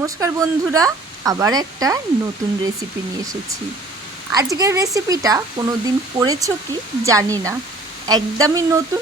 নমস্কার বন্ধুরা, আবার একটা নতুন রেসিপি নিয়ে এসেছি। আজকের রেসিপিটা কোনো দিন করেছ কি জানি না। একদমই নতুন।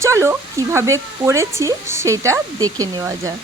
চলো কীভাবে করেছি সেটা দেখে নেওয়া যাক।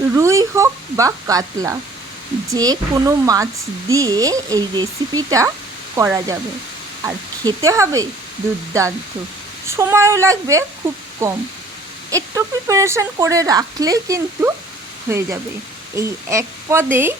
রুই হোক বা কাতলা, যে কোনো মাছ দিয়ে এই রেসিপিটা করা যাবে। আর খেতে হবে দুর্দান্ত। সময়ও লাগবে খুব কম। একটু প্রিপারেশান করে রাখলেই কিন্তু হয়ে যাবে। এই এক পদেই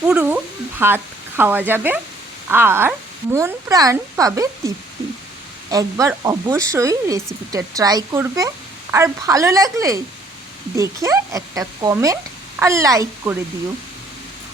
পুরো ভাত খাওয়া যাবে আর মন প্রাণ পাবে তৃপ্তি। একবার অবশ্যই রেসিপিটা ট্রাই করবে আর ভালো লাগলে দেখে একটা কমেন্ট আর লাইক করে দিও।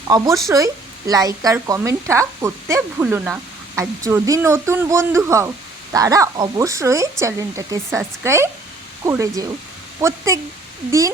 অবশ্যই লাইক আর কমেন্টটা করতে ভুলো না। আর যদি নতুন বন্ধু হও, তারা অবশ্যই চ্যানেলটাকে সাবস্ক্রাইব করে যেও। প্রত্যেক দিন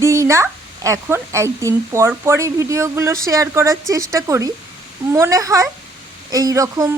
দিই না এখন একদিন পর পরই ভিডিওগুলো শেয়ার করার চেষ্টা করি। মনে হয় এই রকম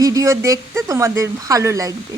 ভিডিও দেখতে তোমাদের ভালো লাগবে।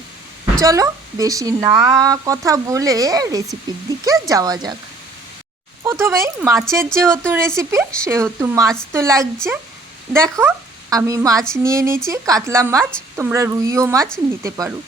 চলো বেশি না কথা বলে রেসিপির দিকে যাওয়া যাক। প্রথমেই মাছের যেহেতু রেসিপি, সেহেতু মাছ তো লাগছে। দেখো, আমি মাছ নিয়ে নিয়েছি, কাতলা মাছ, তোমরা রুইও মাছ নিতে পারো।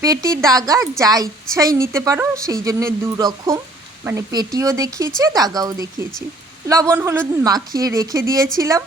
পেটি দাগা, যা ইচ্ছাই নিতে পারো, সেই জন্যে দু রকম মানে পেটিও দেখিয়েছি, দাগাও দেখিয়েছি। লবণ হলুদ মাখিয়ে রেখে দিয়েছিলাম।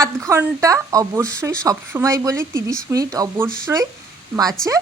আধ ঘণ্টা অবশ্যই, সবসময় বলি তিরিশ মিনিট অবশ্যই মাছে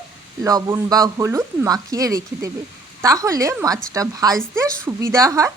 লবণ বা হলুদ মাখিয়ে রেখে দেবে। তাহলে মাছটা ভাজতে সুবিধা হয়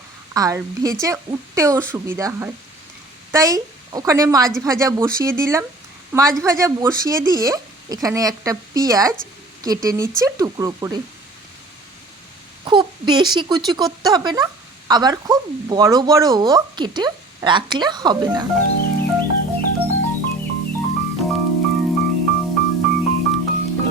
আর ভেজে উঠতেও সুবিধা হয়। তাই ওখানে মাছ ভাজা বসিয়ে দিলাম। মাছ ভাজা বসিয়ে দিয়ে এখানে একটা পেঁয়াজ কেটে নিচ্ছে টুকরো করে। খুব বেশি কুচি করতে হবে না, আবার খুব বড় বড়ও কেটে রাখলে হবে না।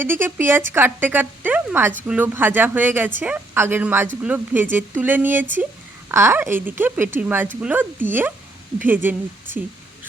এদিকে পেঁয়াজ কাটতে কাটতে মাছগুলো ভাজা হয়ে গেছে। আগের মাছগুলো ভেজে তুলে নিয়েছি আর এইদিকে পেটির মাছগুলো দিয়ে ভেজে নিচ্ছি।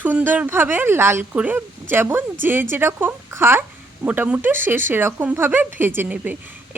সুন্দরভাবে লাল করে যেমন যে যেরকম খায়, মোটামুটি সে সেরকমভাবে ভেজে নেবে।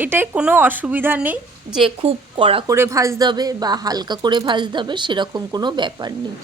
এটাই কোনো অসুবিধা নেই যে খুব কড়া করে ভাজতে হবে বা হালকা করে ভাজতে হবে, সেরকম কোনো ব্যাপার নেই।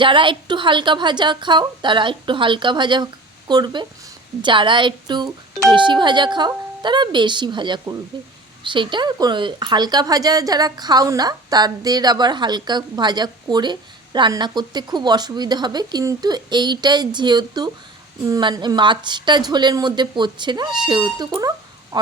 যারা একটু হালকা ভাজা খাও, তারা একটু হালকা ভাজা করবে। যারা একটু বেশি ভাজা খাও তারা বেশি ভাজা করবে। সেটা হালকা ভাজা যারা খাও না, তাদের আবার হালকা ভাজা করে রান্না করতে খুব অসুবিধা হবে। কিন্তু এইটাই যেহেতু মানে মাছটা ঝোলের মধ্যে পড়ছে না, সেহেতু কোনো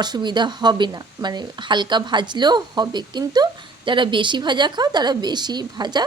অসুবিধা হবে না। মানে হালকা ভাজলেও হবে। কিন্তু যারা বেশি ভাজা খাও, তারা বেশি ভাজা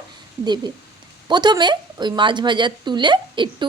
দেবে। প্রথমে ওই মাছ ভাজা তুলে একটু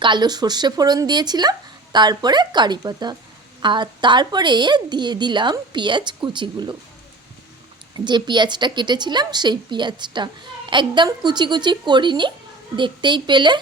কালো সর্ষে ফোড়ন দিয়েছিলাম, তারপরে কারি পাতা। আর তারপরে দিয়ে দিলাম পেঁয়াজ কুচিগুলো। যে পেঁয়াজটা কেটেছিলাম, সেই পেঁয়াজটা। একদম কুচি কুচি করিনি, দেখতেই পেলে।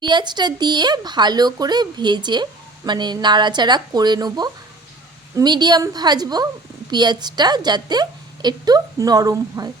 পেঁয়াজটা দিয়ে ভালো করে ভেজে মানে নাড়াচাড়া করে নেব। মিডিয়াম ভাজবো পেঁয়াজটা যাতে একটু নরম হয়।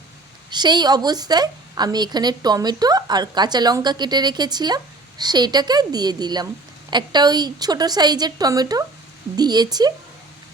সেই অবস্থায় আমি এখানে টমেটো আর কাঁচা লঙ্কা কেটে রেখেছিলাম, সেইটাকে দিয়ে দিলাম। একটা ওই ছোট সাইজের টমেটো দিয়েছি।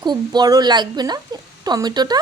খুব বড় লাগবে না। টমেটোটা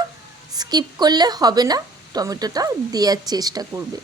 স্কিপ করলে হবে না। টমেটোটা দেওয়ার চেষ্টা করবে।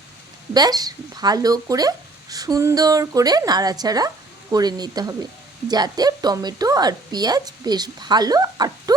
ব্যাস, ভালো করে, সুন্দর করে নাড়াচাড়া করে নিতে হবে। যাতে টমেটো আর পেঁয়াজ বেশ ভালো আটটু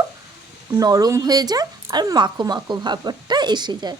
নরম হয়ে যায় আর মাখো মাখো ভাপারটা এসে যায়।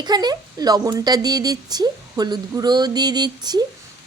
এখানে লবণটা দিয়ে দিচ্ছি, হলুদ গুঁড়োও দিয়ে দিচ্ছি,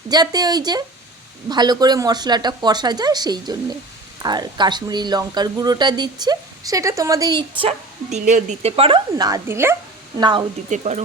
যাতে ওই যে ভালো করে মশলাটা কষা যায় সেই জন্যে। আর কাশ্মীরি লঙ্কার গুঁড়োটা দিচ্ছি। সেটা তোমাদের ইচ্ছা দিলেও দিতে পারো, না দিলে নাও দিতে পারো।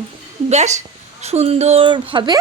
ব্যাস, সুন্দরভাবে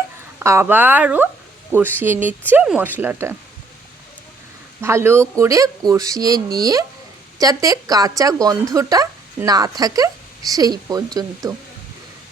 আবারও কষিয়ে নিচ্ছে মশলাটা। ভালো করে কষিয়ে নিয়ে যাতে কাঁচা গন্ধটা না থাকে সেই পর্যন্ত।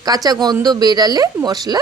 কাঁচা গন্ধ বেরালে মশলা,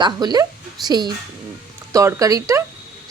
তাহলে সেই তরকারিটা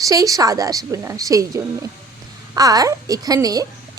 সেই স্বাদ আসবে না সেই জন্যে। আর এখানে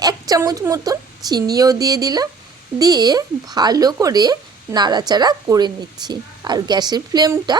এক চামচ মতন চিনিও দিয়ে দিলাম। দিয়ে ভালো করে নাড়াচাড়া করে নিচ্ছি। আর গ্যাসের ফ্লেমটা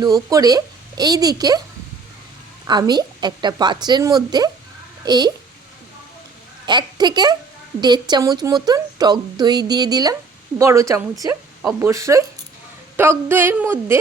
লো করে এই দিকে আমি একটা পাত্রের মধ্যে এই এক থেকে দেড় চামচ মতন টক দই দিয়ে দিলাম, বড় চামচে অবশ্যই। টক দইয়ের মধ্যে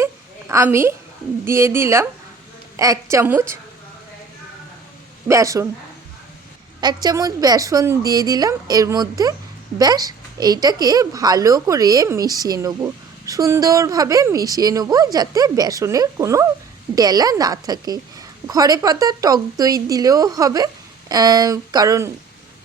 আমি দিয়ে দিলাম এক চামচ বেসন। এক চামচ বেসন দিয়ে দিলাম। এর মধ্যে ব্যাস এইটাকে ভালো করে মিশিয়ে নেব। সুন্দরভাবে মিশিয়ে নেব যাতে বেসনের কোনো ডেলা না থাকে। ঘরে পাতা টক দই দিলেও হবে কারণ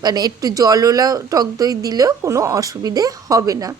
মানে একটু জলওলা টক দই দিলেও কোনো অসুবিধে হবে না।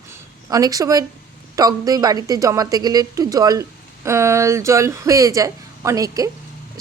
অনেক সময় টক দই বাড়িতে জমাতে গেলে একটু জল জল হয়ে যায় অনেকে।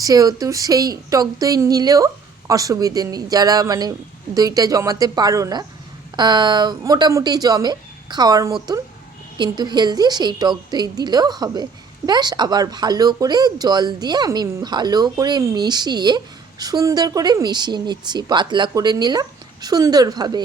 সেহেতু সেই টক দই নিলেও অসুবিধে নেই। যারা মানে দইটা জমাতে পারো না মোটামুটি জমে খাওয়ার মতন, কিন্তু হেলদি সেই টক দই দিলেও হবে। ব্যাস, আবার ভালো করে জল দিয়ে আমি ভালো করে মিশিয়ে, সুন্দর করে মিশিয়ে নিচ্ছি। পাতলা করে নিলাম সুন্দরভাবে।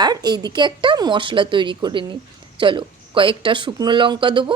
আর এইদিকে একটা মশলা তৈরি করে নিই। চলো, কয়েকটা শুকনো লঙ্কা দেবো,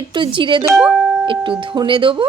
একটু জিরে দেবো, একটু ধনে দেবো,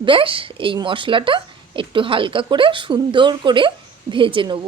ব্যাস, এই মশলাটা একটু হালকা করে সুন্দর করে ভেজে নেব।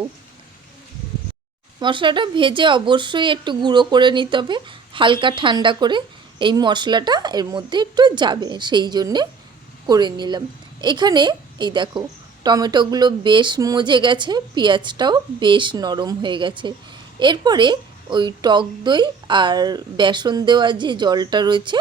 মশলাটা ভেজে অবশ্যই একটু গুঁড়ো করে নিতে হবে, হালকা ঠান্ডা করে এই মশলাটা এর মধ্যে একটু যাবে, সেই জন্যে করে নিলাম। এখানে এই দেখো, টমেটোগুলো বেশ মজে গেছে, পেঁয়াজটাও বেশ নরম হয়ে গেছে। এরপরে ওই টক দই আর বেসন দেওয়া যে জলটা রয়েছে,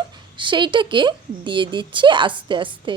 সেইটাকে দিয়ে দিচ্ছি আস্তে আস্তে।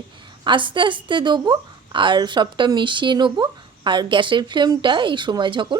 আস্তে আস্তে দেবো আর সবটা মিশিয়ে নেব। আর গ্যাসের ফ্লেমটা এই সময় যখন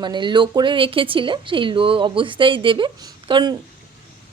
মানে লো করে রেখেছিলে, সেই লো অবস্থায় দেবে। কারণ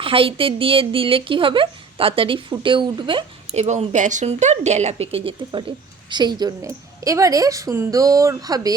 হাইতে দিয়ে দিলে কি হবে? তাড়াতাড়ি ফুটে উঠবে এবং বেসনটা ডেলা পেকে যেতে পারে সেই জন্যে। এবারে সুন্দরভাবে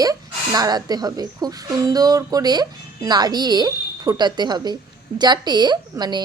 নাড়াতে হবে। খুব সুন্দর করে নাড়িয়ে ফোটাতে হবে যাতে মানে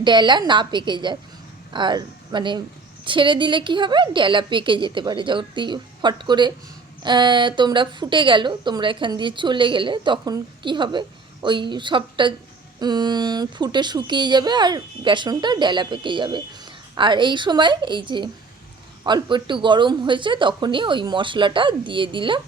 ডেলা না পেকে যায়। আর মানে ছেড়ে দিলে কি হবে? ডেলা পেকে যেতে পারে। যদি ফট করে তোমরা ফুটে গেল, তোমরা এখান দিয়ে চলে গেলে, তখন কি হবে? ওই সবটা ফুটে শুকিয়ে যাবে আর বেসনটা ডেলা পেকে যাবে। আর এই সময় এই যে অল্প একটু গরম হয়েছে, তখনই ওই মশলাটা দিয়ে দিলাম।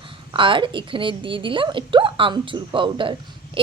আর এখানে দিয়ে দিলাম একটু আমচুর পাউডার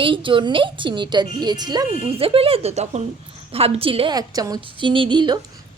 এই জন্যেই চিনিটা দিয়েছিলাম, বুঝতে পেলে তো? তখন ভাবছিলে এক চামচ চিনি দিল।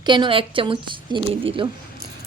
কেন এক চামচ চিনি দিল?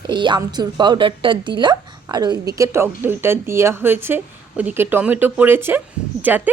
এই আমচুর পাউডারটা দিলাম আর ওইদিকে টক দইটা দেওয়া হয়েছে। ওদিকে টমেটো পড়েছে যাতে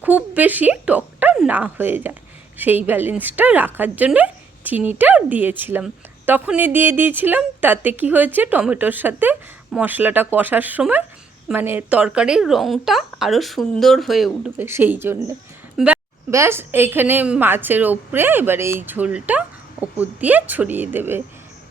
খুব বেশি টকটা না হয়ে যায়। সেই ব্যালেন্সটা রাখার জন্যে চিনিটা দিয়েছিলাম। তখনই দিয়ে দিয়েছিলাম, তাতে কি হয়েছে? টমেটোর সাথে মশলাটা কষার সময় মানে তরকারির রঙটা আরও সুন্দর হয়ে উঠবে সেই জন্যে। ব্যা- ব্যাস, এখানে মাছের ওপরে এবার এই ঝোলটা ওপর দিয়ে ছড়িয়ে দেবে।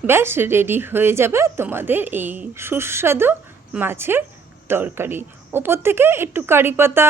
ব্যাস রেডি হয়ে যাবে তোমাদের এই সুস্বাদু মাছের তরকারি। ওপর থেকে একটু কারি পাতা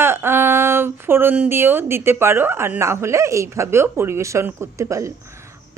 ফোড়ন দিয়েও দিতে পারো, আর না হলে এইভাবেও পরিবেশন করতে পারো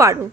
পারো।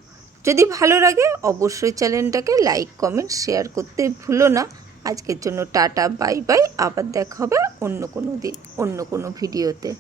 যদি ভালো লাগে, অবশ্যই চ্যানেলটাকে লাইক কমেন্ট শেয়ার করতে ভুলো না। আজকের জন্য টাটা বাই বাই আবার দেখা হবে অন্য কোনো দিন, অন্য কোনো ভিডিওতে